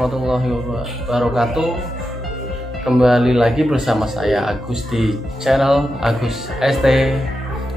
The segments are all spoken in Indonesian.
wabarakatuh. Kembali lagi bersama saya Agus di channel Agus ST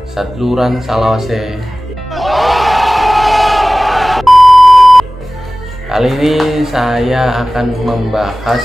Satluran Salawase. Kali ini saya akan membahas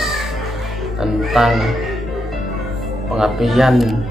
tentang pengapian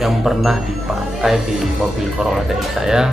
yang pernah dipakai di mobil Corolla TX saya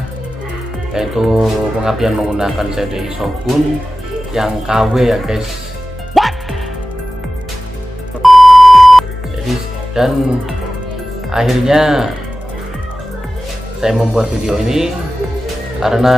yaitu pengapian menggunakan CDI Shogun yang KW ya guys dan akhirnya saya membuat video ini karena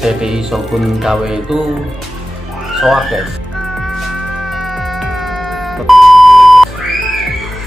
CDI Shogun KW itu soak guys.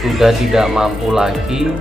Sudah tidak mampu lagi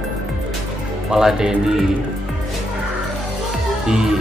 malah Denny di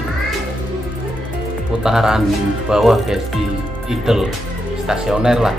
putaran bawah guys di idle stasioner lah.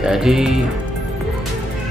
Jadi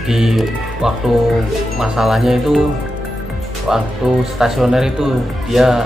di waktu masalahnya itu waktu stasioner itu dia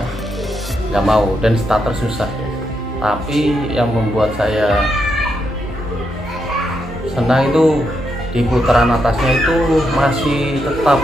nggak mau dan starter susah. Tapi yang membuat saya senang itu di putaran atasnya itu masih tetap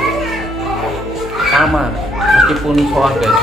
sama meskipun soal guys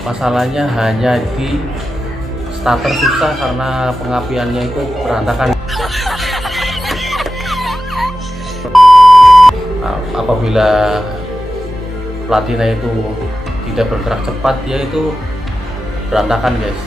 masalahnya hanya di starter susah karena pengapiannya itu berantakan apabila platina itu tidak bergerak cepat dia itu berantakan guys.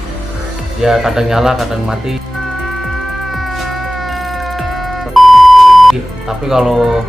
Dia kadang nyala kadang mati. Tapi kalau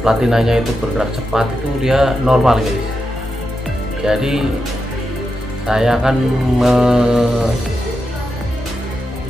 platinanya itu bergerak cepat itu dia normal guys. Jadi saya akan me,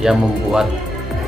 yang membuat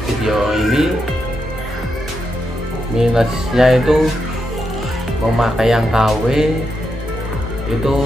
video ini minusnya itu memakai yang KW itu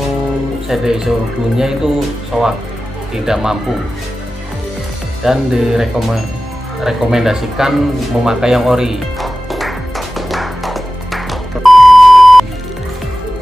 CD punya itu soak tidak mampu. Dan direkomendasikan memakai yang ori.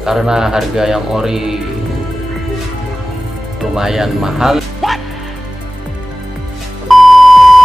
Karena harga yang ori lumayan mahal.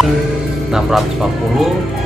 650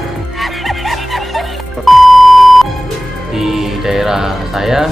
di daerah saya.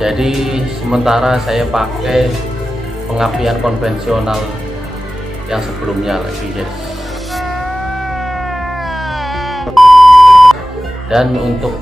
Jadi sementara saya pakai pengapian konvensional yang sebelumnya lagi guys dan untuk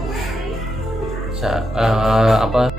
uh, apa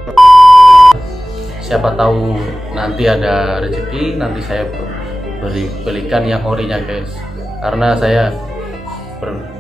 siapa tahu nanti ada rezeki nanti saya beri belikan yang orinya guys. Karena saya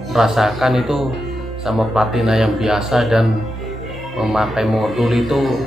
merasakan itu sama platina yang biasa dan memakai modul itu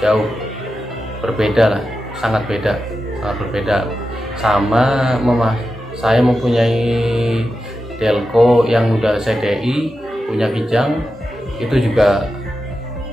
jauh berbeda lah sangat beda sangat berbeda. Sama mema saya mempunyai Delco yang udah CDI punya kijang itu juga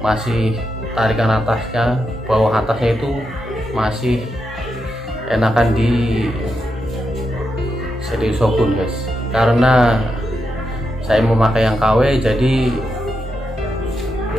masih tarikan atasnya bawah atasnya itu masih enakan di CD Shogun guys. Karena saya memakai yang KW jadi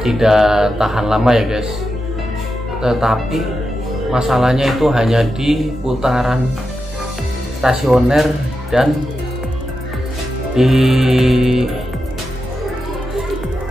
tidak tahan lama ya guys. Tetapi masalahnya itu hanya di putaran stasioner dan di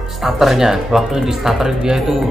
starternya. Waktu di starter dia itu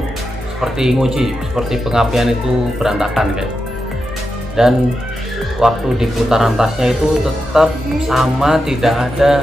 seperti nguji seperti pengapian itu berantakan guys. Dan waktu di putaran tasnya itu tetap sama tidak ada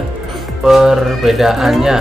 perbedaannya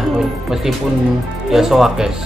meskipun dia soak guys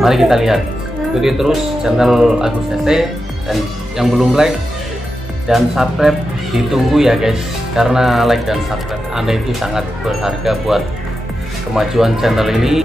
mari kita lihat. Ikuti terus channel Agus ST dan yang belum like dan subscribe ditunggu ya guys. Karena like dan subscribe anda itu sangat berharga buat kemajuan channel ini.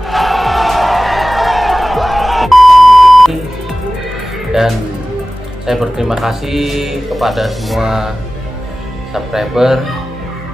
Dan saya berterima kasih kepada semua subscriber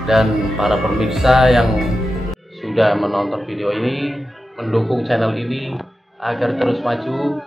dan para pemirsa yang sudah menonton video ini mendukung channel ini agar terus maju.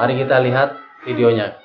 Mari kita lihat videonya.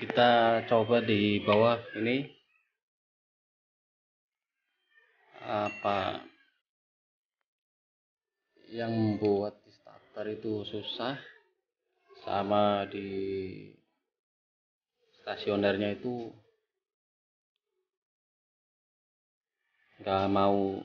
Kita coba di bawah ini. Apa yang membuat starter itu susah sama di stasionernya itu nggak mau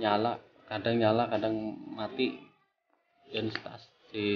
nyala kadang nyala kadang mati. Dan di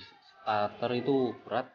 starter itu berat.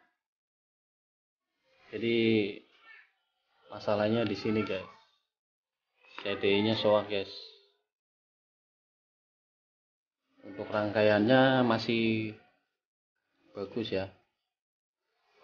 Jadi masalahnya di sini guys. CDI nya soak guys. Untuk rangkaiannya masih bagus ya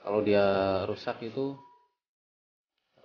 kalau dia rusak itu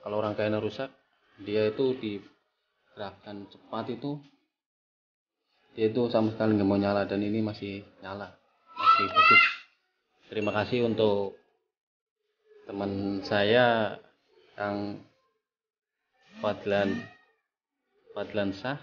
kalau rangkaiannya rusak dia itu digerakkan cepat itu dia itu sama sekali nggak mau nyala dan ini masih nyala masih bagus. Terima kasih untuk teman saya yang Fadlan Fadlan Sah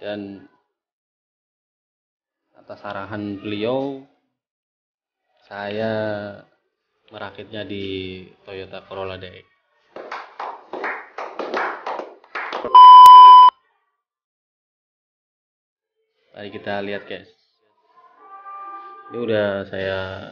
dan atas arahan beliau saya merakitnya di Toyota Corolla DX Mari kita lihat guys. Ini udah saya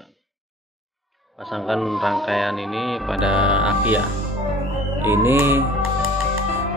pasangkan rangkaian ini pada aki ya. Ini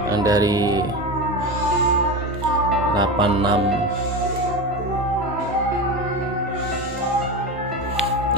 yang dari 86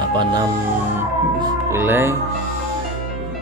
86 relay.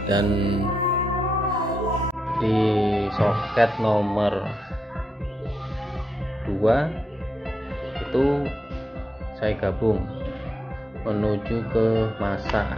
Dan di soket nomor 2 itu saya gabung menuju ke masa.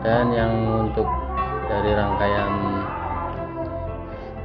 Dan yang untuk dari rangkaian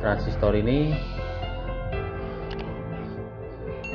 transistor ini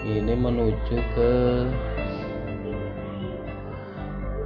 ini menuju ke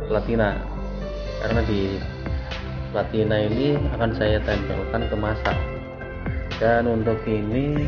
platina karena di platina ini akan saya tempelkan ke masa dan untuk ini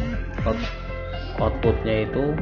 outputnya itu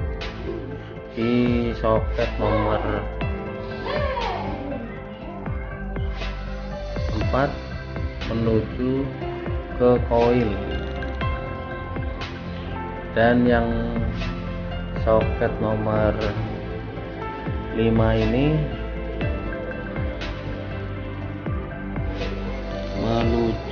di soket nomor 4 menuju ke koil. Dan yang soket nomor 5 ini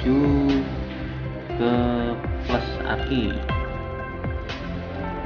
menuju ke plus aki.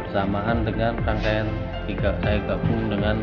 Bersamaan dengan rangkaian jika saya gabung dengan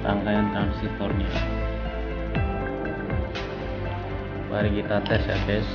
rangkaian transistornya mari kita tes ya guys.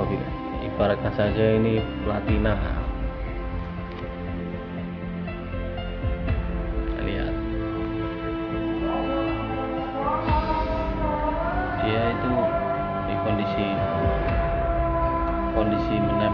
Oke, ibaratkan saja ini platina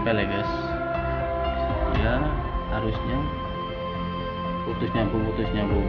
menempel ya guys. Ya harusnya putus nyambung putus nyambung.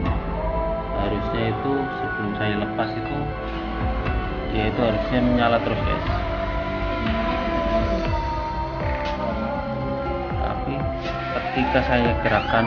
Harusnya itu sebelum saya lepas itu dia itu harusnya menyala terus guys. Tapi ketika saya gerakan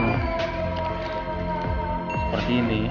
seperti ini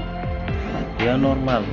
dia normal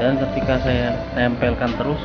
dan ketika saya tempelkan terus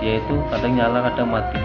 dia itu kadang nyala kadang mati.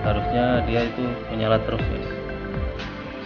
Harusnya dia itu menyala terus guys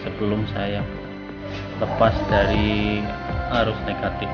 sebelum saya lepas dari arus negatif.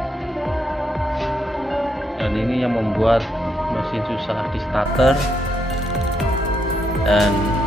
Dan ini yang membuat mesin susah di starter. Dan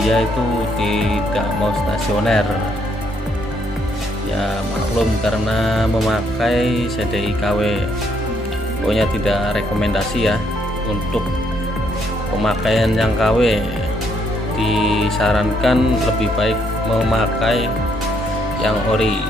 dia itu tidak mau stasioner. Ya maklum karena memakai CDI KW pokoknya tidak rekomendasi ya untuk pemakaian yang KW disarankan lebih baik memakai yang ori.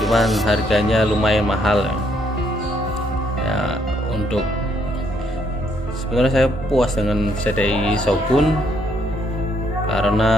Cuman harganya lumayan mahal. Ya untuk sebenarnya saya puas dengan CDI Shogun karena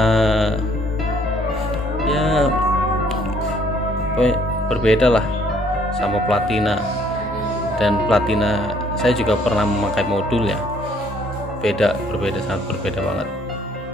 ya berbeda lah sama platina. Dan platina saya juga pernah memakai modul ya. Beda berbeda sangat berbeda banget.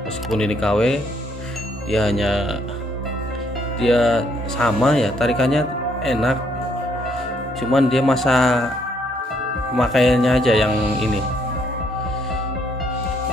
Meskipun ini KW dia hanya dia sama ya tarikannya enak. Cuman dia masa pemakaiannya aja yang ini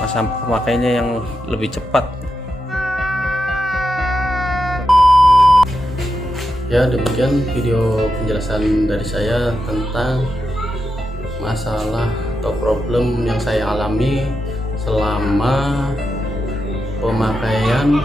masa pemakaiannya yang lebih cepat. Ya demikian video penjelasan dari saya tentang masalah atau problem yang saya alami selama pemakaian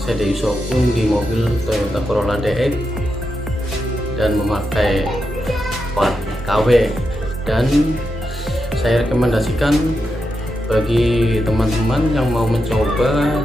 CDI Sokung di mobil Toyota Corolla DX dan memakai plat KW dan saya rekomendasikan bagi teman-teman yang mau mencoba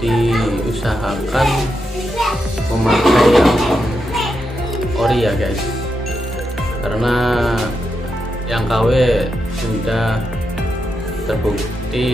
diusahakan memakai yang ori ya guys. Karena yang KW sudah terbukti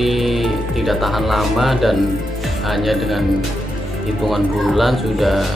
tidak tahan lama dan hanya dengan hitungan bulan sudah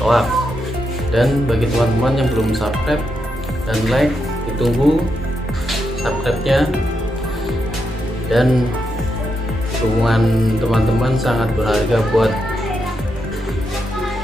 soak. Dan bagi teman-teman yang belum subscribe dan like ditunggu subscribe nya dan dukungan teman-teman sangat berharga buat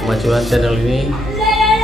kemajuan channel ini.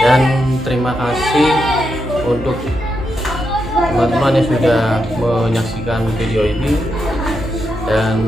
Dan terima kasih untuk teman-teman yang sudah menyaksikan video ini. Dan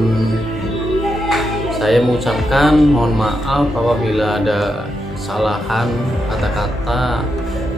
saya mengucapkan mohon maaf apabila ada kesalahan kata-kata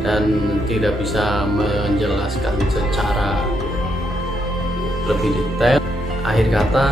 dan tidak bisa menjelaskan secara lebih detail. Akhir kata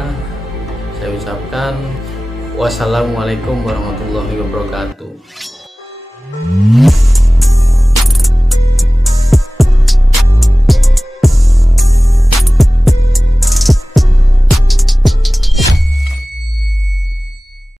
saya ucapkan wassalamualaikum warahmatullahi wabarakatuh